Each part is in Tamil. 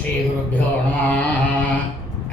ஸ்ரீகுருப்போ நம.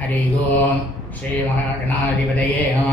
ஹரி ஓம். ஸ்ரீ மகாகணாதிபதியே நம.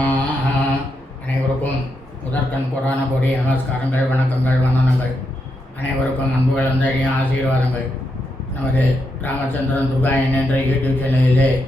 அனைவருக்கும் முதற்கண் புராண கொடி நமஸ்காரங்கள் வணக்கங்கள் வந்தனங்கள். அனைவருக்கும் அன்பு கலந்த ஆசீர்வாதங்கள். நமது ராமச்சந்திரன் துர்காயன் என்ற யூடியூப் சேனலிலே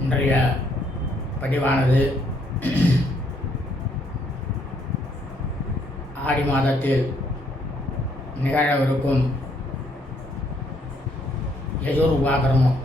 இன்றைய பதிவானது ஆடி மாதத்தில் நிகழவிருக்கும் யஜுர் உபாகரமும்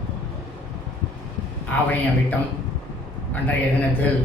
ஆவணிய விட்டம் அன்றைய தினத்தில்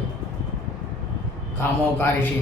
காமோ காரிஷி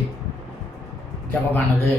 ஜபமானது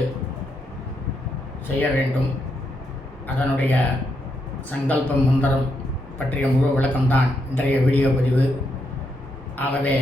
செய்ய வேண்டும். அதனுடைய சங்கல்ப முந்தரம் பற்றிய முழு விளக்கம்தான் இன்றைய வீடியோ பதிவு. ஆகவே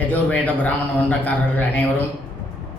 யஜுர்வேத பிராமண வந்தக்காரர்கள் அனைவரும்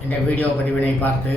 இந்த வீடியோ பதிவினை பார்த்து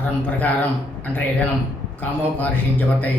அதன் பிரகாரம் அன்றைய தினம் காமோ காரிஷின் ஜபத்தை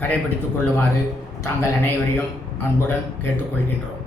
கடைபிடித்துக் கொள்ளுமாறு தாங்கள் அனைவரையும் அன்புடன் கேட்டுக்கொள்கின்றோம்.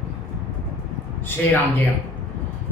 ஸ்ரீராம் ஜெயம்.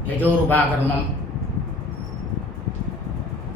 யஜோருபாகர்மம்.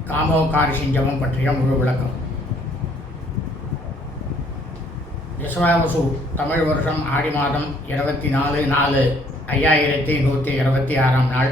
காமோகாரி சிஞ்சமம் பற்றிய முழு விளக்கம். யசவாவசு தமிழ் வருஷம் ஆடி மாதம் இருபத்தி நாலு நாலு ஐயாயிரத்தி நூற்றி இருபத்தி ஆறாம் நாள்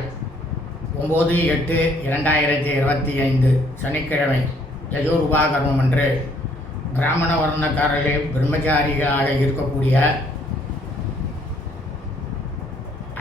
ஒம்பது எட்டு இரண்டாயிரத்தி இருபத்தி ஐந்து சனிக்கிழமை யஜோருபாகர்மம் அன்று பிராமண வர்ணக்காரர்களே பிரம்மச்சாரிகளாக இருக்கக்கூடிய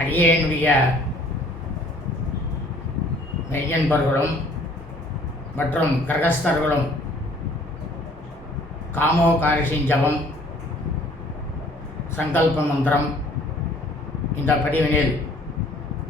அடியனுடைய மெய்யன்பர்களும் மற்றும் கிரகஸ்தர்களும் காமோ ஜபம் சங்கல்ப மந்திரம் இந்த பதிவினில்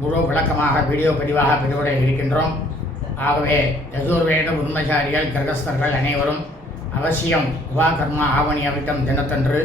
முழு விளக்கமாக வீடியோ பதிவாக பதிவுடன் இருக்கின்றோம். ஆகவே யசூர்வேத பிரம்மச்சாரிகள் கிரகஸ்தர்கள் அனைவரும் அவசியம் உபாகர்மா ஆவணி அவிட்டம் தினத்தன்று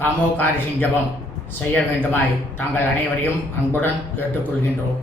காமோகாரிஷின் ஜபம் செய்ய வேண்டுமாய் தாங்கள் அனைவரையும் அன்புடன் கேட்டுக்கொள்கின்றோம்.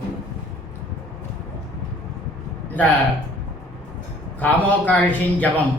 இந்த காமோகாரிஷின் ஜபம்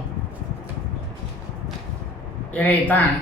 இதைத்தான்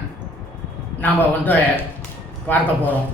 நாம் வந்து பார்க்க போகிறோம்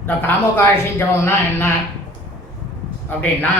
இந்த காமோகாரிஷின் ஜபம்னா என்ன? அப்படின்னா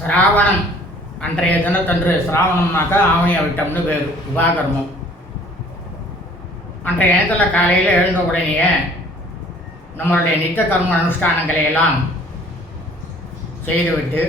சிராவணம் அன்றைய தினத்தன்று சிராவணம்னாக்கா ஆவணி அவிட்டம்னு பேர். விவாகர்மம் அன்றைய நேரத்தில் காலையில் எழுந்த உடனேயே நம்மளுடைய நித்த கர்ம அனுஷ்டானங்களை எல்லாம் செய்துவிட்டு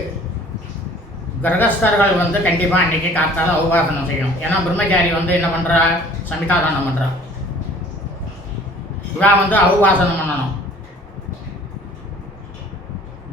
கிரகஸ்தர்கள் வந்து கண்டிப்பாக அன்றைக்கி காத்தால் உபாசனம் செய்யணும். ஏன்னா பிரம்மச்சாரி வந்து என்ன பண்ணுறா சமிதாதானம் பண்ணுறா இவா வந்து அவுபாசனம் பண்ணணும்.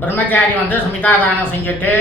பிரம்மச்சாரி வந்து சமிதாதானம் செஞ்சுட்டு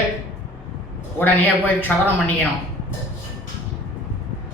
உடனே போய் க்ஷவரம் பண்ணிக்கணும்.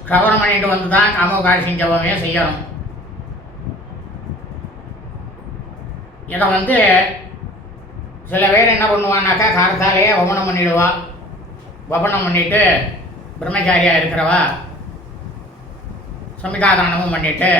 க்ஷவரம் பண்ணிட்டு வந்து தான் காமோகாரி ஜபமே செய்யணும். இதை வந்து சில பேர் என்ன பண்ணுவான்னாக்கா காரத்தாலேயே வபனம் பண்ணிடுவா. வபனம் பண்ணிட்டு பிரம்மச்சாரியாக இருக்கிறவா. சமிதாதானமும் பண்ணிட்டு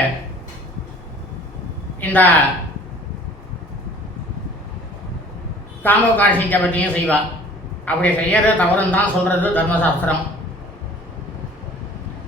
இந்த காமோகாசி ஜபத்தையும் செய்வாள் அப்படி செய்யறது தவறுன்னு தான் சொல்கிறது தர்மசாஸ்திரம்.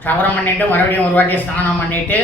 சவரம் பண்ணிட்டு மறுபடியும் ஒரு வாட்டி ஸ்நானம் பண்ணிட்டு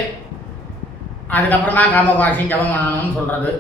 அதுக்கப்புறமா காமபாசி ஜபம் பண்ணணும்னு சொல்கிறது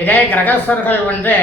இதே கிரகஸ்தர்கள் வந்து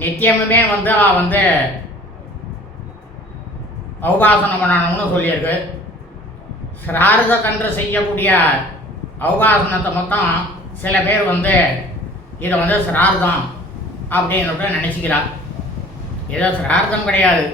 நித்தியமுமே வந்து அவள் வந்து அவுபாசனம் பண்ணணும்னு சொல்லியிருக்கு. சிராரதக்கன்று செய்யக்கூடிய அவகாசனத்தை மொத்தம் சில பேர் வந்து இதை வந்து சிரார்த்தம் அப்படின்னு நினச்சிக்கிறார் ஏதோ சிரார்த்தம் கிடையாது.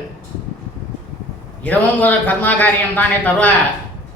இதுவும் ஒரு கர்மா காரியம் தானே தருவ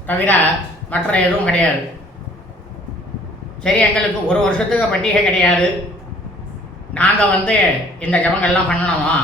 தவிர மற்ற எதுவும் கிடையாது. சரி எங்களுக்கு ஒரு வருஷத்துக்கு பண்டிகை கிடையாது. நாங்கள் வந்து இந்த ஜபங்கள்லாம் பண்ணணுமா?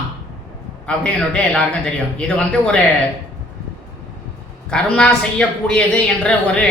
அப்படின்னுட்டு எல்லாருக்கும் தெரியும். இது வந்து ஒரு கர்மா செய்யக்கூடியது என்ற ஒரு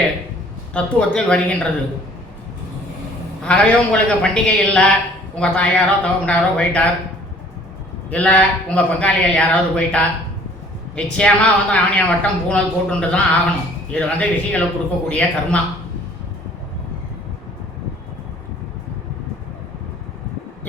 தத்துவத்தில் வருகின்றது. ஆகவே உங்களுக்கு பண்டிகை இல்லை உங்கள் தாயாரோ தகவண்டாரோ போயிட்டார் இல்லை உங்கள் பங்காளிகள் யாராவது போயிட்டா? நிச்சயமாக வந்து ஆணியா வட்டம் பூணல் போட்டுட்டு தான் ஆகணும். இது வந்து ரிஷிகளுக்கு கொடுக்கக்கூடிய கர்மா.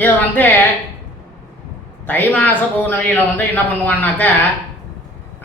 இது வந்து தை மாச பௌர்ணமியில் வந்து என்ன பண்ணுவான்னாக்கா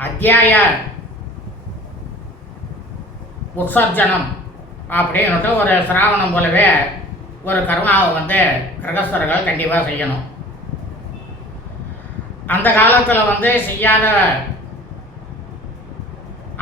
அத்தியாய உற்சர்ஜனம் அப்படின்னுட்டு ஒரு சிராவணம் போலவே ஒரு கர்மாவை வந்து கிரகஸ்தர்கள் கண்டிப்பாக செய்யணும். அந்த காலத்தில் வந்து செய்யாத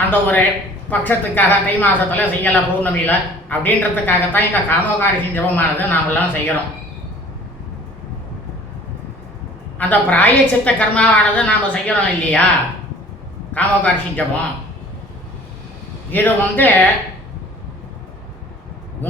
அந்த ஒரு பட்சத்துக்காக தை மாதத்தில் செய்யலை பௌர்ணமியில் அப்படின்றதுக்காகத்தான் இந்த காமோகாரி ஜபமானது நாமெல்லாம் செய்கிறோம் அந்த பிராயச்சித்த கர்மாவானது நாம் செய்கிறோம் இல்லையா? காமோகாரி ஜபம். இது வந்து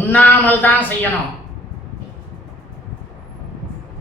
உண்ணாமல் தான் செய்யணும்.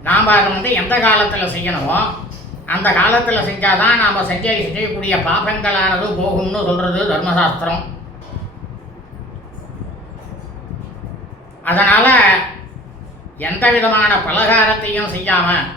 நாம் அதை வந்து எந்த காலத்தில் செய்யணுமோ அந்த காலத்தில் செஞ்சால் தான் நாம் செஞ்ச செய்யக்கூடிய பாபங்களானது போகும்னு சொல்கிறது தர்மசாஸ்திரம். அதனால் எந்த விதமான பலகாரத்தையும் செய்யாமல்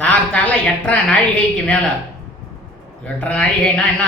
கார்த்தால எட்டரை நாழிகைக்கு மேலே எட்டரை நாழிகைனா என்ன?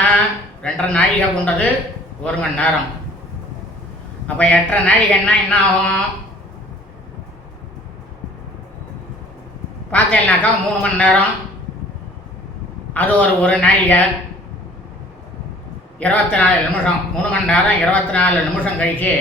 ரெண்டரை நாழிகை கொண்டது ஒரு மணி நேரம். அப்போ எட்டரை நாழிகைன்னா என்ன ஆகும்? பார்த்தேன்னாக்கா மூணு மணி நேரம். அது ஒரு ஒரு நாழிகை இருபத்தி நாலு நிமிஷம். மூணு மணி நேரம் இருபத்தி நாலு நிமிஷம் கழித்து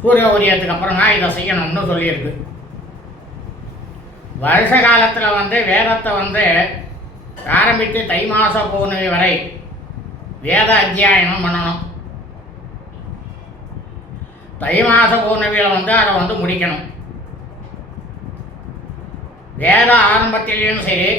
சூரிய உதயத்துக்கு அப்புறம் தான் இதை செய்யணும்னு சொல்லியிருக்கு. வருஷ காலத்தில் வந்து வேதத்தை வந்து ஆரம்பித்து தை மாத பௌர்ணமி வரை வேத அத்தியாயனம் பண்ணணும். தை மாத பௌர்ணமியில் வந்து அதை வந்து முடிக்கணும். வேத ஆரம்பத்திலையும் சரி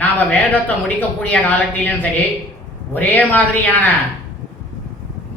நாம் வேதத்தை முடிக்கக்கூடிய காலத்திலும் சரி ஒரே மாதிரியான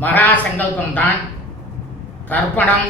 மகா சங்கல்பம் தான் தர்ப்பணம்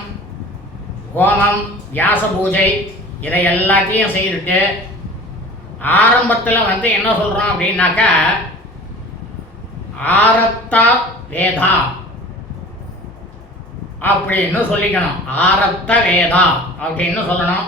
ஹோமம் வியாச பூஜை இதை எல்லாத்தையும் செய்துட்டு ஆரம்பத்தில் வந்து என்ன சொல்கிறோம் அப்படின்னாக்கா ஆரப்தா வேதா அப்படின்னு சொல்லிக்கணும். ஆரப்த வேதா அப்படின்னு சொல்லணும்.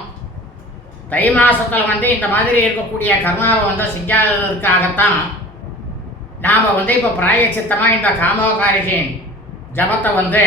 தை மாதத்தில் வந்து இந்த மாதிரி இருக்கக்கூடிய கர்மாவை வந்து செஞ்சாததற்காகத்தான் நாம் வந்து இப்போ பிராயச்சித்தமாக இந்த காமோகாரிகளின் ஜபத்தை வந்து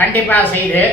கண்டிப்பாக செய்து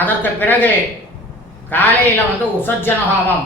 அதற்கு பிறகு காலையில் வந்து உசர்ஜன ஹோமம்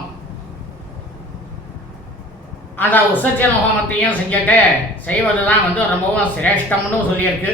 அந்த உசர்ஜன ஹோமத்தையும் செஞ்சுட்டு செய்வது தான் வந்து ரொம்பவும் சிரேஷ்டம்னு சொல்லியிருக்கு.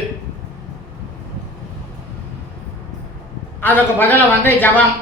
அதுக்கு பதிலாக வந்து ஜபம்.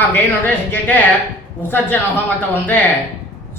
அப்படின்னு செஞ்சுட்டு உசர்ஜன ஹோமத்தை வந்து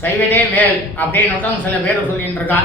செய்வதே மேல் அப்படின்னுட்டும் சில பேர் சொல்லிட்டு இருக்கா.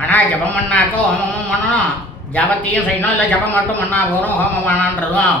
ஆனால் ஜபம் பண்ணாக்கோ ஹோமமும் பண்ணணும். ஜபத்தையும் செய்யணும். இல்லை ஜபம் மட்டும் பண்ணா போகிறோம் ஹோமம் பண்ணான்றதும்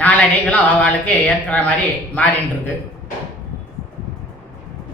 நாளடைகளும் அவளுக்கு ஏற்கிற மாதிரி மாறின்னு இருக்கு.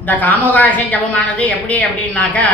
இந்த காமகாசி ஜபமானது எப்படி அப்படின்னாக்கா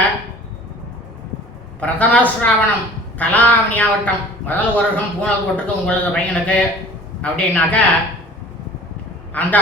பிரதம சிராவணம் கலாவணியாவட்டம் முதல் வருஷம் பூனல் போட்டுக்கு உங்களது பையனுக்கு. அப்படின்னாக்கா அந்த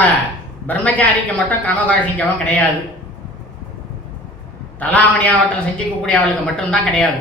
பிரம்மச்சாரிக்கு மட்டும் காமகாசி ஜபம் கிடையாது. தலாமணியாவட்டம் செஞ்சுக்கக்கூடிய அவளுக்கு மட்டும்தான் கிடையாது.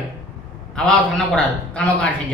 அவள் பண்ணக்கூடாது காமகாசி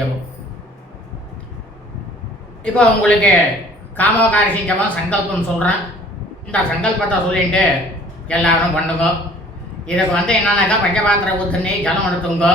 இப்போ உங்களுக்கு காமகாரி சங்கல்பம் சொல்கிறேன் இந்த சங்கல்பத்தை சொல்லிட்டு எல்லாரும் பண்ணுங்க. இதுக்கு வந்து என்னன்னாக்கா பஞ்சபாத்திர ஊத்துனி ஜலம் எடுத்துங்க.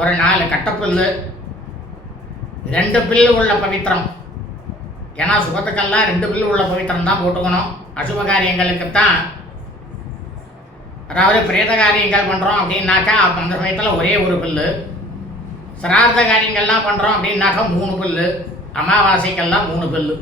ஒரு நாலு கட்டப்புல்லு ரெண்டு பில்லு உள்ள பவித்திரம். ஏன்னா சுகத்துக்கெல்லாம் ரெண்டு பில்லு உள்ள பவித்திரம் தான் போட்டுக்கணும். அசுப காரியங்களுக்கு தான் அதாவது பிரேத காரியங்கள் பண்ணுறோம் அப்படின்னாக்கா அப்போ அந்த சமயத்தில் ஒரே ஒரு பில்லு. சிரார்த்த காரியங்கள்லாம் பண்ணுறோம் அப்படின்னாக்கா மூணு பில்லு. அமாவாசைக்கெல்லாம் மூணு பில்லு.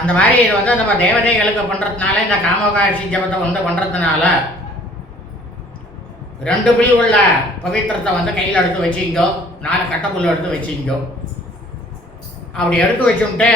அந்த மாதிரி இது வந்து நம்ம தேவதைகளுக்கு பண்ணுறதுனால இந்த காமகாட்சி ஜபத்தை வந்து பண்ணுறதுனால ரெண்டு பில் உள்ள பவித்திரத்தை வந்து கையில் எடுத்து வச்சுக்கோ. நாலு கட்டப்புல் எடுத்து வச்சுக்கோ. அப்படி எடுத்து வச்சுட்டு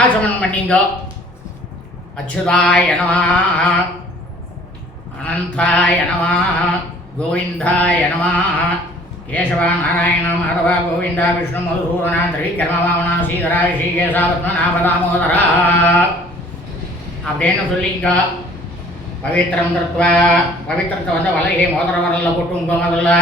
ஆசமனம் பண்ணிங்க. அச்சுதாய் எனவா அனந்தாய் எனவா கோவிந்தாய் எனவா கேசவா நாராயண மாதவா கோவிந்தா விஷ்ணு மதுசூதனா திரிவிக்ரமவாமனா சீதரா ஸ்ரீகேசா பத்மநாபதாமோதரா அப்படின்னு சொல்லிங்க. பவித்திரம் தத்வா பவித்திரத்தை வந்து வலகை மோதிர வரலில் போட்டுங்க முதல்ல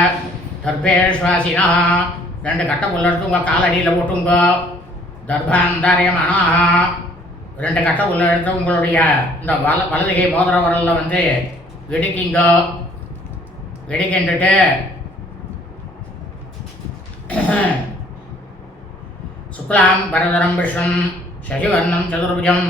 தர்பேஸ்வாசினா ரெண்டு கட்டை புல்ல எடுத்து உங்கள் காலடியில் போட்டுங்க தர்பாந்தாரியமானா ரெண்டு கட்டை உள்ள எடுத்து உங்களுடைய இந்த வல வலதுகை மோதிர வரலில் வந்து இடிக்கிங்க இடிக்கின்றுட்டு சுக்லாம் பரதரம் விஷ்ணும் சசிவர்ணம் சதுர்புஜம்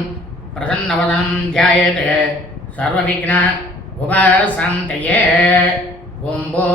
பிரசன்னவதனம் தியாயேத் சர்வவிக்ன உபசந்தயே ஓம்போ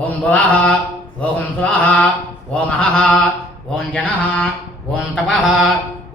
ஓம் புவஹ ஓம் சுவஹ ஓம் அஹஹ ஓம் ஜனஹ ஓம் தபஹ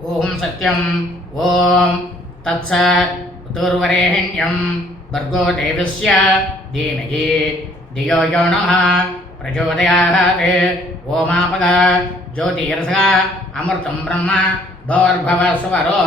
ஓம் சத்யம் ஓம் தத்ச ఋతుర్వరేహిణ్యం భర్గో దేవస్య ధీమహి ధియో యో నమః ప్రచోదయాత్ ఓమాపద జ్యోతిరస அமிர்தம் பிரம்ம பௌர்பவ சுவரோ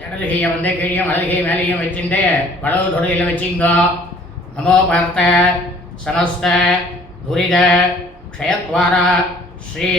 இடதுகையை வந்து கீழே வலதுகை மேலேயும் வச்சுட்டு வலது தொடையில் வச்சுங்கோ. நமோ பார்த்த ಸಮಸ್ತ ದುರಿದ ಕ್ಷಯದ್ವಾರ ಶ್ರೀ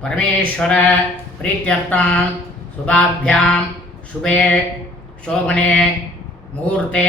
ಪರಮೇಶ್ವರ ಪ್ರೀತ್ಯರ್ಥ ಶುಭಾಭ್ಯಾಂ ಶುಭೆ ಶೋಭನೆ ಮುಹೂರ್ತೆ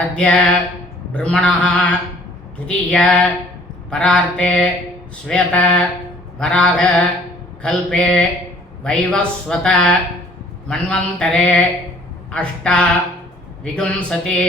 ಅದ್ಯ ಬ್ರಹ್ಮಣಃ ದ್ವಿತೀಯ ಪರಾರ್ತೆ ಶ್ವೇತ ಪರಾಗ ಕಲ್ಪೆ ವೈವಸ್ವತ ಮನ್ವಂತರೆ ಅಷ್ಟ ವಿಗುಂಸತಿ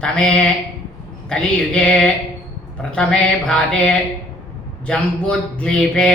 ತಮೇ कलियुगे प्रथमे भाते जम्बुद्वीपे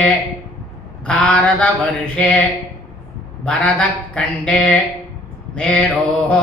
भारतवर्षे भरतखण्डे मेरोः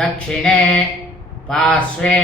दक्षिणे पार्श्वे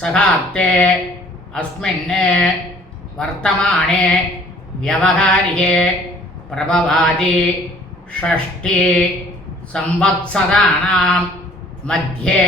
सहाब्दे अस्मिन् वर्तमाने व्यवहारिके प्रभवादि षष्टि संवत्सराणां मध्ये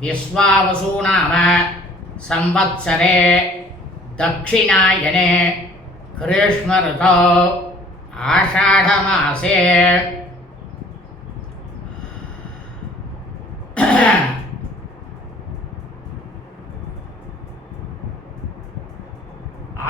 विश्वावसु नाम संवत्सरे दक्षिणायने ग्रीष्मऋतौ आषाढमासे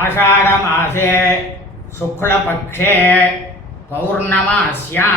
आषाढमासे शुक्लपक्षे पौर्णमास्यां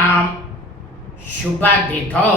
शुभतिथौ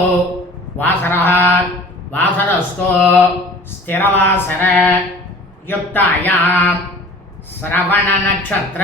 वासरः వాసరస్తో స్థిరవాసర యుక్తాయాం శ్రవణ నక్షత్ర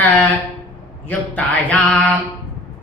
యుక్తాయాం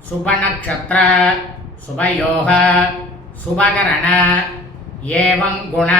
శుభనక్షత్ర శుభయోహ శుభకరణ ఏవం గుణ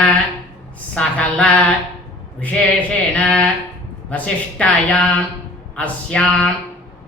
సకల విశేషేణ వశిష్టాయాం అస్యాం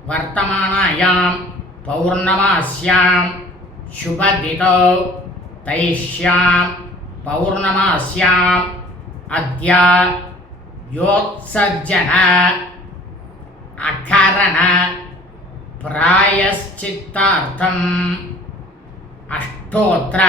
వర్తమానాయాం పౌర్ణమాస్యాం శుభదితో తైష్యాం பௌர்ணமாஸ்யாம் அத்யா யோத்சஜன அகரண பிராயஷ்சித்தார்த்தம் அஷ்டோத்திர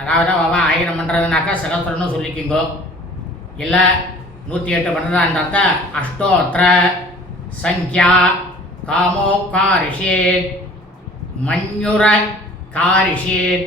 அதாவது அவள் ஆயிரம் பண்ணுறதுனாக்கா சகஸ்திரம்னு சொல்லிக்கிங்கோ. இல்லை நூற்றி எட்டு பண்ணுறதா இருந்தாக்க அஷ்டோத்திர சங்கியா காமோ காரிஷேத் மஞ்சுர காரிஷேத்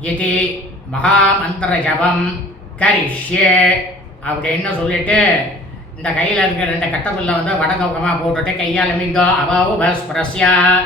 இது மகாமந்திர ஜபம் கரிஷ்யே அப்படின்னு சொல்லிட்டு இந்த கையில் இருக்கிற ரெண்டு கட்டத்தில் வந்து வடகமாக போட்டுட்டு கையால் மிங்கோ அபாவு பஸ் பிரஸ்யா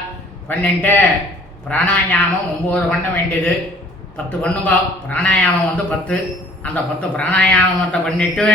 பண்ணிட்டு பிராணாயாமம் ஒம்பது பண்ண வேண்டியது. பத்து பண்ணுங்க. பிராணாயாமம் வந்து பத்து. அந்த பத்து பிராணாயாமத்தை பண்ணிட்டு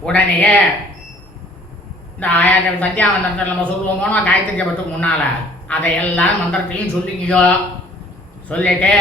உடனேயே இந்த ஆயிரத்தி சந்தியா நம்ம சொல்லுவோம் காயத்ரி ஜபத்துக்கு முன்னால் அதையெல்லாம் மந்திரத்தையும் சொல்லிக்கியோ சொல்லிட்டு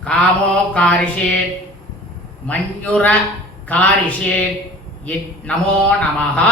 காமோ காரிஷேத் மஞ்சுர காரிஷேத் இத் நமோ நமஹா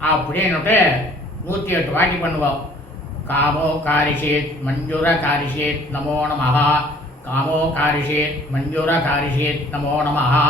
அப்படின்னுட்டு நூற்றி எட்டு வாட்டி பண்ணுவோம். காமோ காரிஷேத் மஞ்சுர காரிஷேத் நமோ நமஹா. காமோ காரிஷேத் மஞ்சுர காரிஷேத் நமோ நமஹா.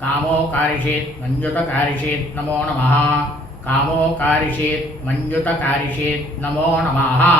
காமோ காரிஷேத் மஞ்சுர காரிஷேத் நமோ நமஹா. காமோ காரிஷேத் மஞ்சுத காரிஷேத் நமோ நமஹா.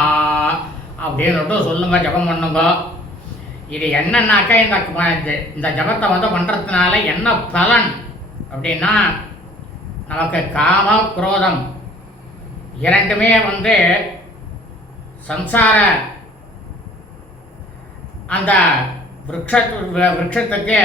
அப்படின்னுட்டு சொல்லுங்க ஜபம் பண்ணுங்க. இது என்னன்னாக்கா இந்த இந்த ஜபத்தை வந்து பண்ணுறதுனால என்ன பலன் அப்படின்னா நமக்கு காம குரோதம். இரண்டுமே வந்து சம்சார அந்த விரக்ஷத்து விருட்சத்துக்கு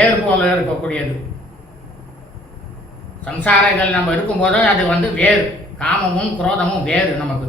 ஏறு போல இருக்கக்கூடியது. சம்சாரங்கள் நம்ம இருக்கும்போது அது வந்து வேறு. காமமும் குரோதமும் வேறு நமக்கு.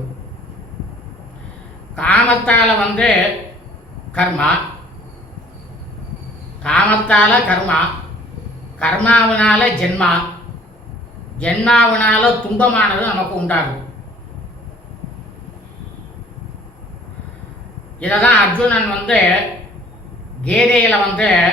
காமத்தால் வந்து கர்மா. காமத்தால் கர்மா. கர்மாவினால ஜென்மா. ஜென்மாவினால துன்பமானது நமக்கு உண்டாகும் இதை தான் அர்ஜுனன் வந்து கீதையில் வந்து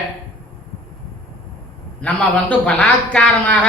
நம்ம வந்து பலாத்காரமாக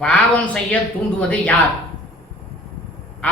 பாவம் செய்ய தூண்டுவது யார்?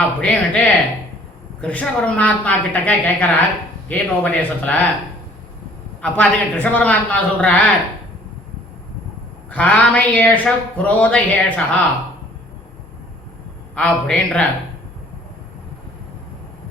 அப்படின்ட்டு கிருஷ்ண பரமாத்மா கிட்டக்க கேட்குறார் கீதோபதேசத்தில். அப்போ அதுக்கு கிருஷ்ண பரமாத்மா சொல்கிறார் காம ஏஷ குரோத ஏஷா அப்படின்றார்.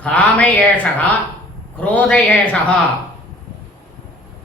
காம குரோத ஏஷகா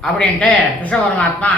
அப்படின்ட்டு கிருஷ்ண பரமாத்மா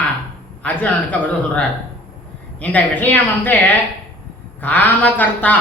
அர்ஜுனனுக்கு பதில் சொல்கிறார் இந்த விஷயம் வந்து காமகர்த்தா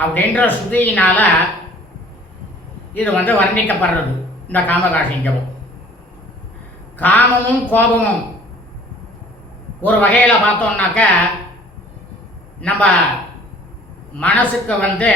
அப்படின்ற ஸ்ருதியினால இது வந்து வர்ணிக்கப்படுறது இந்த காமகாசிங்கம் காமமும் கோபமும் ஒரு வகையில் பார்த்தோம்னாக்க நம்ம மனசுக்கு வந்து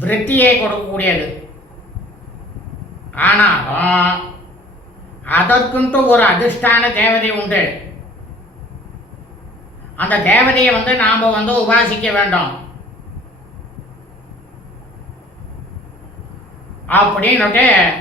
விருத்தியை கொடுக்கக்கூடியது. ஆனாலும் அதற்குன்ட்டு ஒரு அதிர்ஷ்டான தேவதை உண்டு. அந்த தேவதையை வந்து நாம் வந்து உபாசிக்க வேண்டும். அப்படின்னுட்டு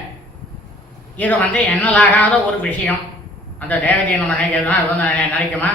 இது வந்து எண்ணலாகாத ஒரு விஷயம். அந்த தேவதையை நம்ம நினைக்கிறதுனா அது வந்து நினைக்குமா?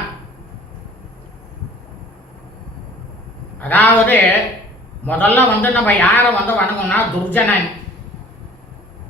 அதாவது முதல்ல வந்து நம்ம யாரை வந்து வணங்கணும்னா துர்ஜனன்.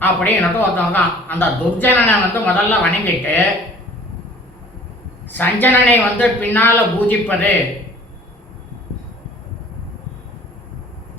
அப்படின்னுட்டு ஒருத்தவங்க தான் அந்த துர்ஜனனை வந்து முதல்ல வணங்கிட்டு சஞ்சனனை வந்து பின்னால் பூஜிப்பது.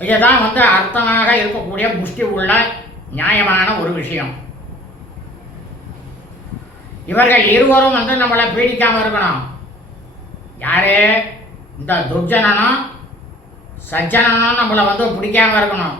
இதுதான் வந்து அர்த்தமாக இருக்கக்கூடிய புஷ்டி உள்ள நியாயமான ஒரு விஷயம். இவர்கள் இருவரும் வந்து நம்மளை பீடிக்காமல் இருக்கணும். யாரு? இந்த துர்ஜனனும் சஜ்ஜனனும் நம்மளை வந்து பிடிக்காமல் இருக்கணும்.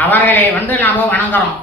அவர்களை வந்து நாம் வணங்குறோம்.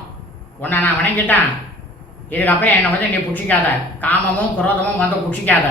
உன்னை நான் வணங்கிட்டேன். இதுக்கப்புறம் என்னை வந்து நீ பிடிச்சிக்காத காமமும் குரோதமும் வந்து பிடிச்சிக்காத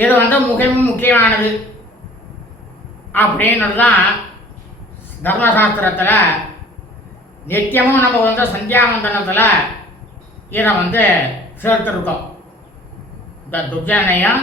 இது வந்து மிகவும் முக்கியமானது. அப்படின்னு தான் தர்மசாஸ்திரத்தில் நித்தியமும் நம்ம வந்து சந்தியாவந்தனத்தில் இதை வந்து சேர்த்துருக்கோம். இந்த துர்ஜனையும்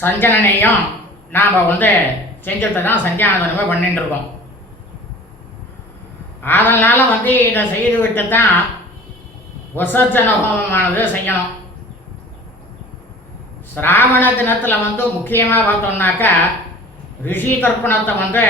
சஞ்சனனையும் நாம் வந்து செஞ்சத்தை தான் சந்தியாவந்தனமே பண்ணிட்டு இருக்கோம். அதனால் வந்து இதை செய்து விட்டு தான் விசர்ஜன ஹோமமானது செய்யணும். சிராவண தினத்தில் வந்து முக்கியமாக பார்த்தோம்னாக்கா ரிஷி தர்ப்பணத்தை வந்து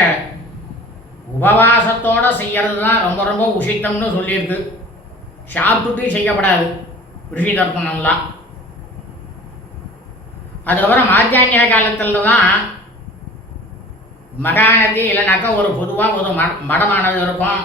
உபவாசத்தோடு செய்யறது தான் ரொம்ப ரொம்ப உஷித்தம்னு சொல்லியிருக்கு. சாப்பிட்டுட்டு செய்யப்படாது ரிஷி தர்ப்பணம்லாம். அதுக்கப்புறம் மாத்தியாங்கிய காலத்தில் தான் மகாநதி இல்லைனாக்கா ஒரு பொதுவாக ஒரு மட மடமானது இருக்கும்.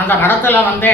அந்த மடத்தில் வந்து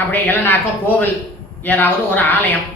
அப்படி இல்லைனாக்கா கோவில் ஏதாவது ஒரு ஆலயம்.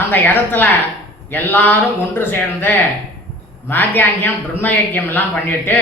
அந்த இடத்துல எல்லாரும் ஒன்று சேர்ந்து மாத்தியாங்கியம் பிரம்மயக்கியம் எல்லாம் பண்ணிட்டு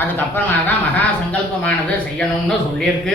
அதுக்கப்புறமா தான் மகா சங்கல்பமானது செய்யணும்னு சொல்லியிருக்கு.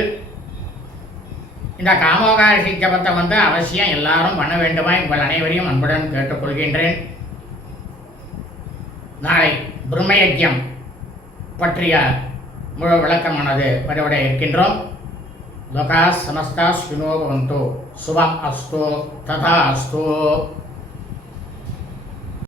இந்த காமோகாரி ஜபத்தை வந்து அவசியம் எல்லாரும் பண்ண வேண்டுமா? உங்கள் அனைவரையும் அன்புடன் கேட்டுக்கொள்கின்றேன். நாளை பிரம்மயஜம் பற்றிய முழு விளக்கமானது பதிவிட இருக்கின்றோம். லோகா சமஸ்தா சுனோபவந்தோ சுபம் அஸ்தோ ததா அஸ்தோ.